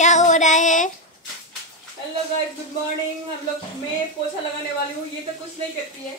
क्या हो रहा है? हेलो गाइस गुड मॉर्निंग हम लोग मैं पोछा लगाने वाली हूँ ये तो कुछ नहीं करती है।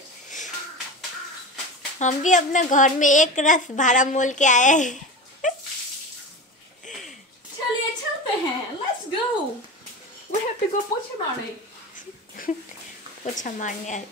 हम भी अपने घर में एक रस भाड़ा मोल के आए हैं। चलिए चलते हैं। Let's go we have to go पोछे मारने। पोछा मारने आए।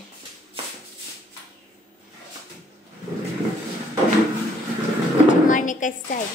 पोछा मारने का स्टाइल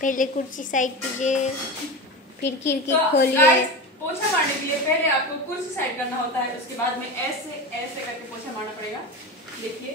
पहले कुर्सी साइड कीजिए। फिर खिड़की तो खोलिए। पोछा मारने के लिए पहले आपको कुर्सी साइड करना होता है उसके बाद में ऐसे ऐसे करके पोछा मारना पड़ेगा। देखिए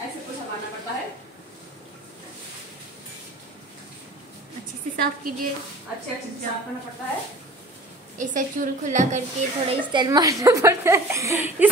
ऐसे पोछा मारना पड़ता है। अच्छे से साफ़ कीजिए। अच्छे अच्छे से साफ़ करना पड़ता है। ऐसा चूल खुला करके थोड़ा स्टाइल मारना पड़ता है।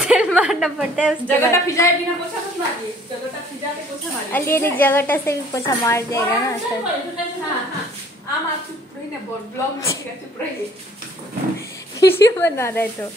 स्टाइल मारना पड़ता है उसके जगटा फिजाए बिना पोछा मत मारिए। जगटा फिजा के पोछा मारिए अली जगटा से भी पोछा मार देगा ना सर हाँ हाँ। आम चुप रही ना ब्लॉग में लिखेगा चुप रहिए वीडियो बना रहे तो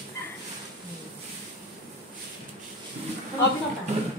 अभी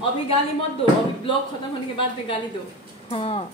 अभी गाली मत दो अभी ब्लॉग खत्म होने के बाद में गाली दो हाँ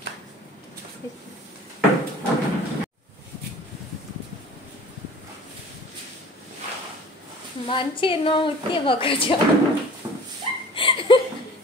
मान्छे नहुत्ते भएको छ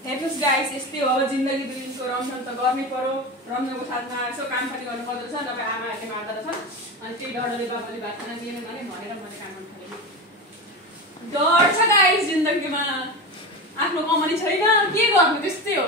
हेर्नुहोस् गाइस यस्तै हो अब जिन्दगी दिनको रमझम त गर्नै पर्यो। रमझमको साथमा यसो काम पनि गर्नु पर्दो रहेछ। नभए आमाहरूले मार्दो रहेछन्। अनि त्यही डरले बाबाले भात खाना दिएन भने भनेर मैले काम गर्नु थालेँ। डर छ गाइस जिन्दगीमा। आफ्नो कमानी छैन। के गर्नु? त्यस्तै हो।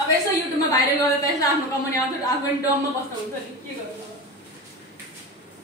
अब यसो युट्युबमा भाइरल गर्दा त यसो आफ्नो कमानी आउँथ्यो आफू पनि डममा बस्दा हुन्छ नि। के गर्नु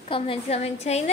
कमेन्ट समेन्ट छैन।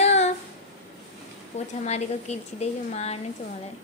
पोछा मारेको किल्छिँदैछु मार्नु छ मलाई।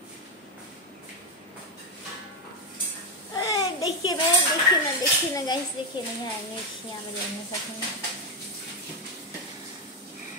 ए, देखिएन देखिएन देखिएन गाइस देखिएन यहाँ हामी यहाँबाट हेर्न सकेन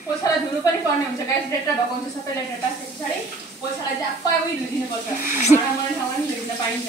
पोछालाई धुनु पनि पर्ने हुन्छ गाइस डेट्रा भएको हुन्छ सबैलाई डेट्रा त्यो पछाडि पोछालाई चाहिँ उयो धुइदिनुपर्छ भाँडा मैले ठाउँमा पनि धुइदिन पाइन्छ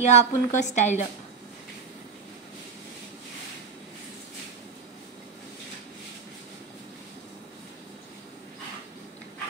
यो आपुनको स्टाइल हो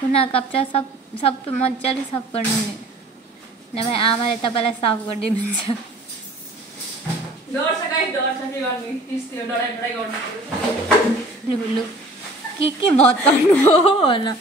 कुना कप्चा सब सब मजाले साफ गर्नु नि नभए आमाले तपाईँलाई साफ गरिदिनुहुन्छ। लु के के भत्काउनु हो होला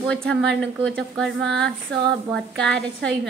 पोछा मार्नुको चक्करमा सब भत्काएर छैन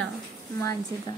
मान्छे त।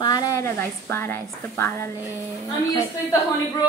पाराएर घाइस पारा यस्तो पाराले हामी यस्तै त हो नि ब्रो।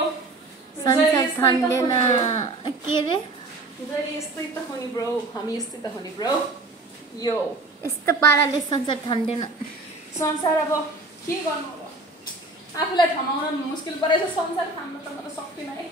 संसार थन्डेन के अरे यस्तै यस्तै यो। यस्तो पाराले संसार थन्डेन संसार अब के गर्नु अब? आफूलाई थमाउन मुस्किल परेछ संसार थाम्न त म त सक्दिनँ है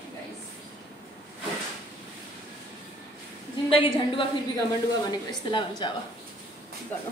जिन्दगी झन्डुवा फिर भी घमण्डुवा भनेको यस्तोलाई भन्छ अब। के गर्नु?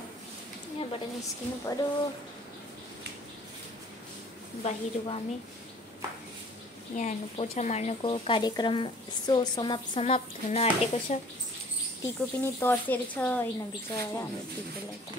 यहाँबाट निस्किनु पर्यो। बाहिर हामी यहाँ हेर्नु पोछा मार्नुको कार्यक्रम सो समाप्त समाप्त हुन आँटेको छ। टिको पनि तर्सेर छ होइन बिचरा हाम्रो टिकोलाई त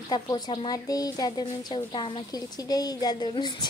उता पोछा मार्दै जाँदो हुनुहुन्छ उता आमा खिल्चिँदै जाँदो हुनुहुन्छ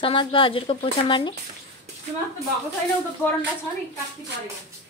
समाजमा हजुरको पोछा मार्ने? समाप्त भएको छैन उता कोरन्डा छ नि काट्ती परेको।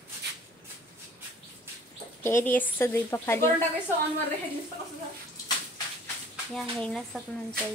फेरि यस्तो दुई पखाली कोरन्डाको यसो अनुहार देखाइदिनुहोस् त कस्तो छ यहाँ हेर्न सक्नुहुन्छ है।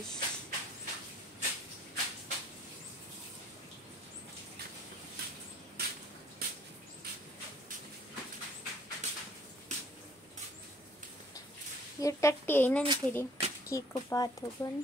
यो टट्टी होइन नि फेरि के को पात हो कुन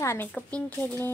हामीहरूको पिङ खेल्ने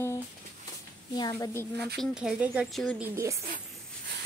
यहाँ अब दिगमा पिङ खेल्दै गर्छु दिदी यस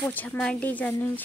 पोछा मार्दै जानुहुन्छ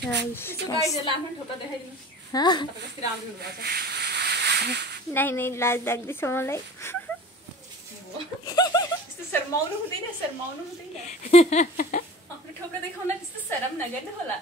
नै नै लाज लाग्दैछ मलाई। यस्तो शर्माउनु हुँदैन शर्माउनु हुँदैन। आफ्नो ठोक्रा देखाउन त्यस्तो शरम नगर्नु होला।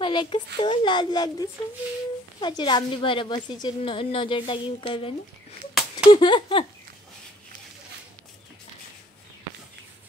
मलाई कस्तो लाज लाग्दैछ। हजुर राम्री भएर बसेछु नजर लागि उकालो नि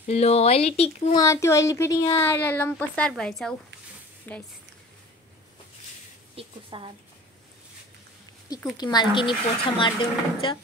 लो अहिले टिकु त्यो अहिले फेरि यहाँ लम्पसार भएछ ऊ गाइस टिकु साहब टिकुकी मालकिनी पोछा मार्दै हुनुहुन्छ।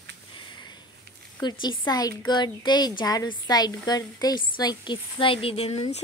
कुर्ची साइड गर्दै झाडु साइड गर्दै स्वाइकी स्वाइदिँदै हुनुहुन्छ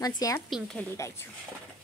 म चाहिँ यहाँ पिङ खेलिरहेको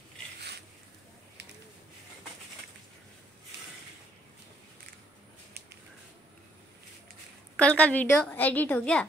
कल का वीडियो एडिट हो गया?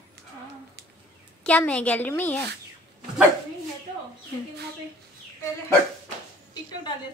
क्या मैं गैलरी में ही है? नहीं है तो लेकिन वहाँ पे पहले टिकटॉक डाल दिया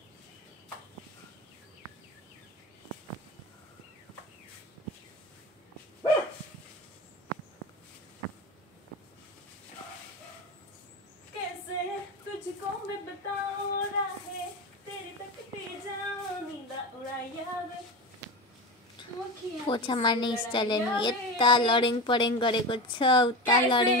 पोछा मार्ने स्टाइल यता लडेङ पडेङ गरेको छ उता लडेङ।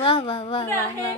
वाह वाह वाह वाह वाह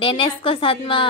डेनेसको साथमा।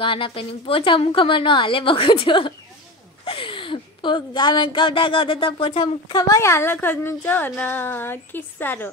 गाना पनि पोछा मुखमा नहाले भएको थियो पो गाना गाउँदा गाउँदा त पोछा मुखमै हाल्न खोज्नुहुन्छ न के साह्रो।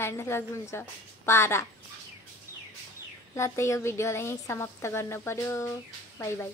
हेर्न सक्नुहुन्छ पारा। ल त यो भिडियोलाई यहीँ समाप्त गर्नु पर्यो। Bye bye.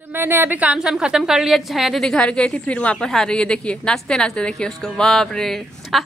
तो मैंने अभी काम शाम खत्म कर लिया। छाया दीदी घर गई थी फिर वहाँ पर आ रही है देखिए। नाचते नाचते देखिए उसको। बाप रे। आ,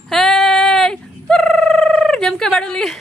जम के बढ़ लिए।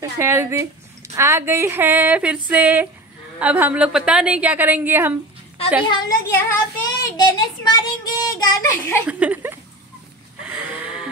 तो छाया दीदी आ गई है फिर से। अब हम लोग पता नहीं क्या करेंगे हम अभी हम लोग यहाँ पे डेनिस मारेंगे। गाना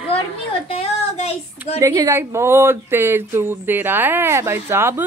गर्मी होता है गाइस गर्मी। देखिए गाइस बहुत तेज धूप दे रहा है भाई साहब।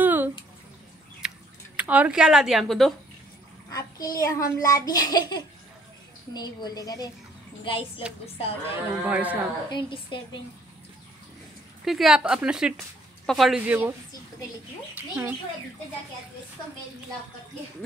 और क्या ला दिया हमको? दो। आपके लिए हम ला दिए। नहीं बोलेगा रे। गाइस लोग गुस्सा हो जाएगा। भाई साहब। ट्वेंटी सेवन है आप अपना सीट पकड़ लीजिए वो।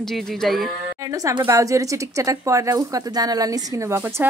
जी जी जाइए। हेर्नुहोस् हाम्रो भाउजूहरू चिटिक चटक परेर ऊ कता जानलाई निस्किनु भएको छ।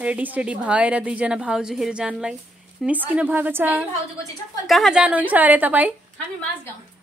रेडी सेडी भएर दुईजना भाउजूहरू जानलाई निस्किनु भएको छ। कहाँ जानुहुन्छ अरे तपाईँ?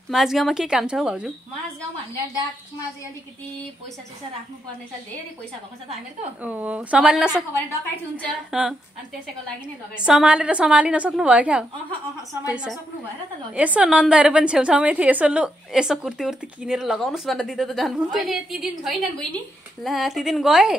माझगाउँमा के काम छ हौ भाउजू माझगाउँमा हामीले डाकमा चाहिँ अलिकति पैसा सैसा राख्नु पर्ने छ धेरै पैसा भएको छ त हामीहरूको। ओ सम्हालिन सक राख्यो भने डकाइट हुन्छ। अनि त्यसैको लागि नै लगेर सम्हालेर सम्हालिन सक्नुभयो क्या? अह अह सम्हाल्न सक्नु भएर त लग्यो। यसो नन्दहरू पनि छेउछाउमै थिए यसो लु यसो कुर्ती उर्ती किनेर लगाउनुहोस् भनेर दिँदा त जानुहुन्थ्यो। अहिले ती दिन छैनन् बहिनी। ला ती दिन गए?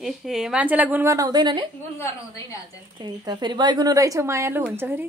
एहे मान्छेलाई गुण गर्न हुँदैन नि? गुण गर्नु हुँदैन त्यही त फेरि बैगुनु रहेछौ मायालु हुन्छ फेरि।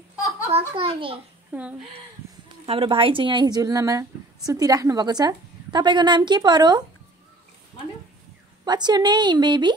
हाम्रो भाइ चाहिँ यहाँ झुल्नामा सुतिराख्नु भएको छ। तपाईँको नाम के पर्यो वाट्स your नेम बेबी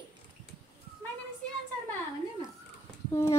न।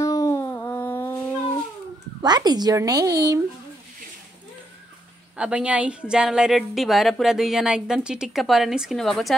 वाट इज your नेम अब यहाँ जानलाई रेडी भएर पुरा दुईजना एकदम चिटिक्क परेर निस्किनु भएको छ।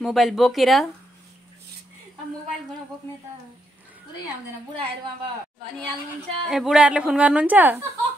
मोबाइल बोकेर। पुरै ए बुढाहरूले फोन गर्नुहुन्छ?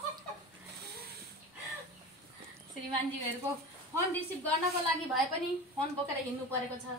श्रीमानजीहरूको फोन रिसिभ गर्नको लागि भए पनि फोन बोकेर हिँड्नु परेको छ।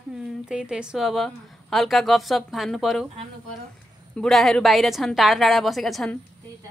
त्यही त यसो अब हल्का गफसप हान्नु पर्यो। हान्नु पर्यो। बुढाहरू बाहिर छन् टाढा टाढा बसेका छन्। त्यही त।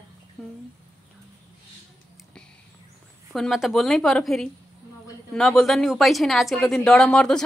फोनमा त बोल्नै पर्यो फेरि। नबोल्दा नि उपाय छैन आजकलको दिन डर मर्दो छ।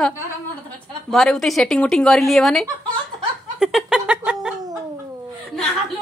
भरे उतै सेटिङ उटिङ गरिलियो भने। नहाल्नु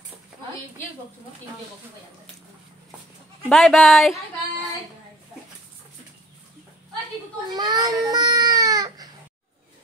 बाई बाई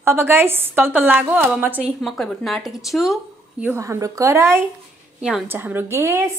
अब गाइस तल तल लागो अब म चाहिँ मकै भुट्न आँटेकी छु। यो हाम्रो कराई यहाँ हुन्छ हाम्रो ग्यास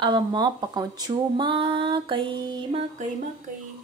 अब म पकाउँछु मकै मकै मकै।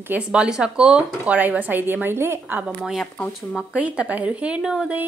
ग्यास बलिसक्यो कराई बसाइदिएँ मैले। अब म यहाँ पकाउँछु मकै। तपाईँहरू हेर्नु हुँदै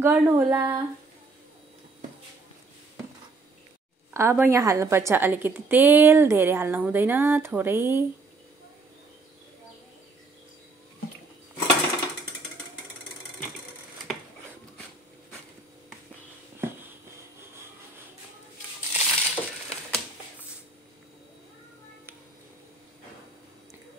गर्नुहोला। अब यहाँ हाल्नुपर्छ अलिकति तेल। धेरै हाल्नु हुँदैन थोरै।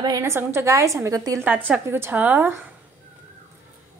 अब हेर्न सक्नुहुन्छ गाइस हामीको तेल तातिसकेको छ।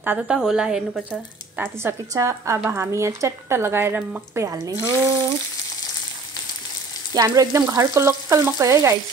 तातो त होला हेर्नुपर्छ। तातिसकेको छ। अब हामी यहाँ च्याट्ट लगाएर मकै हाल्ने हो। यो हाम्रो एकदम घरको लोकल मकै है गाइस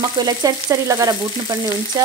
मकैलाई च्यारचरी लगाएर भुट्नुपर्ने हुन्छ।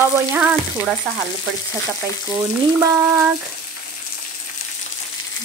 अब यहाँ थोड़ा सा हाल्नुपर्छ तपाईँको निमक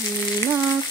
निमक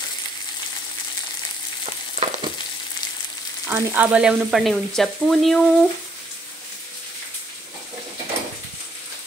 अनि अब ल्याउनु पर्ने हुन्छ पुन्यु।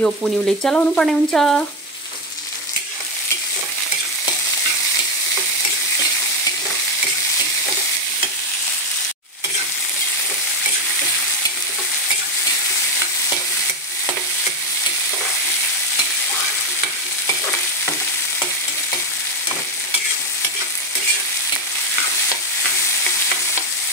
यो पुन्युले चलाउनु पर्ने हुन्छ।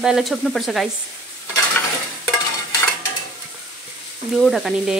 अब यसलाई छोप्नुपर्छ गाइस यो ढकनीले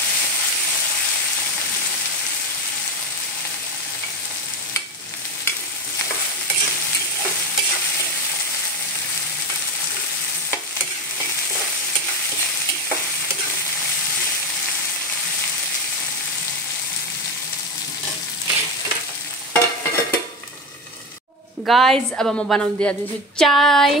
गाइज अब म बनाउनु दिइदिन्छु चाय।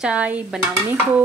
चाय बनाउने हो।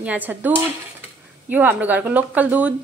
यहाँ छ दुध। यो हाम्रो घरको लोकल दुध।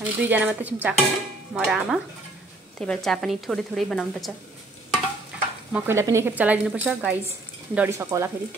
हामी दुईजना मात्रै छौँ चाख्नु म र आमा। त्यही भएर चिया पनि थोरै थोरै बनाउनुपर्छ। मकैलाई पनि एकखेप चलाइदिनुपर्छ। गाइज डढिसक्यो होला फेरि।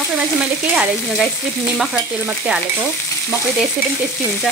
मकैमा चाहिँ मैले केही हालेको छुइनँ गाई सिर्फ निमक र तेल मात्रै हालेको हो। मकै त यसै पनि टेस्टी हुन्छ।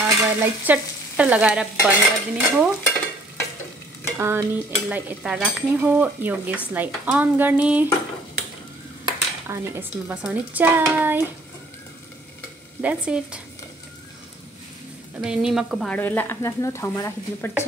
अब यसलाई चट्ट लगाएर बन्द गरिदिने हो। अनि यसलाई यता राख्ने हो। यो ग्यासलाई अन गर्ने। अनि यसमा बसाउने चाय। द्याट्स इट अब निमकको भाँडो यसलाई आफ्नो आफ्नो ठाउँमा राखिदिनुपर्छ।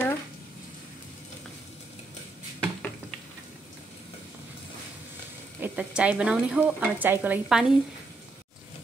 यता चाय बनाउने हो। अब चायको लागि पानी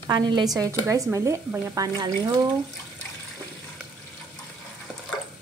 पानी ल्याइसकेको छु गाइस मैले। अब यहाँ पानी हाल्ने हो।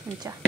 हुन्छ।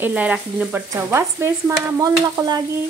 यसलाई राखिदिनुपर्छ वास बेसमा मल्लको लागि।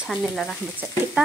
छान्नेलाई राख्नुपर्छ यता।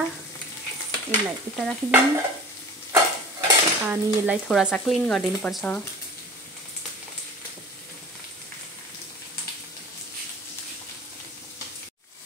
यसलाई यता राखिदिनु। अनि यसलाई थोडा सा क्लिन गरिदिनुपर्छ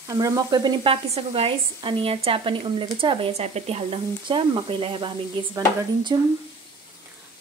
हाम्रो मकै पनि पाकिसक्यो गाइस अनि यहाँ चिया पनि उम्लेको छ। अब यहाँ चायपत्ती हाल्दा हुन्छ। मकैलाई अब हामी ग्यास बन्द गरिदिन्छौँ।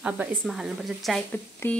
अब यसमा हाल्नुपर्छ चायपत्ती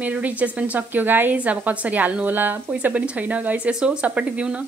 मेरो रिचार्ज पनि सक्यो गाइस अब कसरी हाल्नु होला? पैसा पनि छैन गाइस यसो सपट्टि दिउँ न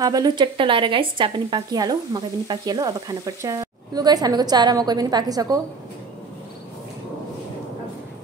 अब लु चट्ट लगाएर गाइस चिया पनि पाकिहालो मकै पनि पाकिहालो अब खानुपर्छ। लु गाइस हामीको चारा मकै पनि पाकिसक्यो।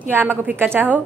यो आमाको फिक्का चिया हो।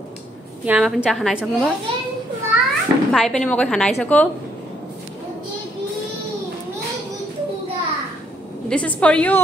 यहाँ आमा पनि चिया खान आइसक्नु भयो। भाइ पनि मकै खान आइसक्यो this is for you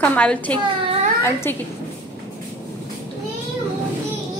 come I will take I will take it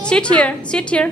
sit here sit here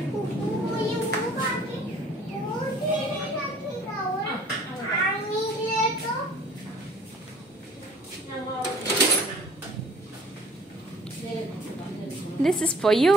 for you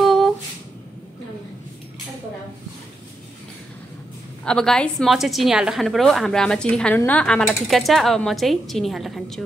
अब गाइस म चाहिँ चिनी हालेर खानु पऱ्यो हाम्रो आमा चिनी खानुहुन्न। आमालाई फिक्का छ। अब म चाहिँ चिनी हालेर खान्छु।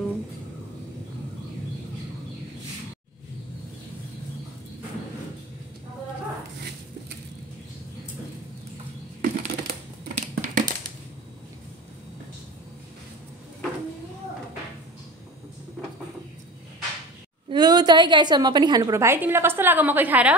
लु त है गाइस अब म पनि खानु पऱ्यो। भाइ तिमीलाई कस्तो लाग्यो मकै खाएर?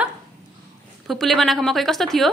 फुपूले बनाएको मकै कस्तो थियो?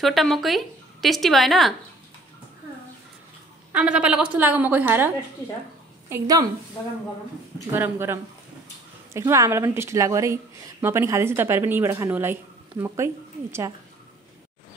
छोटा मकै। टेस्टी भएन? आमा तपाईँलाई कस्तो लाग्यो मकै खाएर? एकदम। गरम गरम। देख्नु आमालाई पनि टेस्टी लाग्यो अरे। म पनि खाँदैछु तपाईँहरू पनि यहीँबाट खानु होला है। मकै? इच्छा।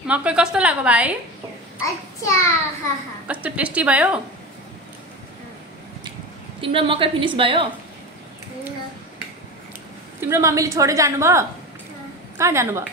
मकै कस्तो लाग्यो भाइ? कस्तो टेस्टी भयो? तिम्रो मकै फिनिस भयो? तिम्रो मम्मीले छोडे जानुभयो? कहाँ जानुभयो?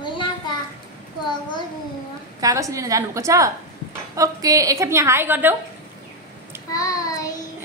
भन्दा कागज लिन जानुभएको छ? ओके एकखेप यहाँ हाई गरिदेऊ।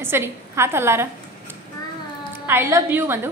यसरी हात हल्लाएर। आई लभ यु भनिदेऊ।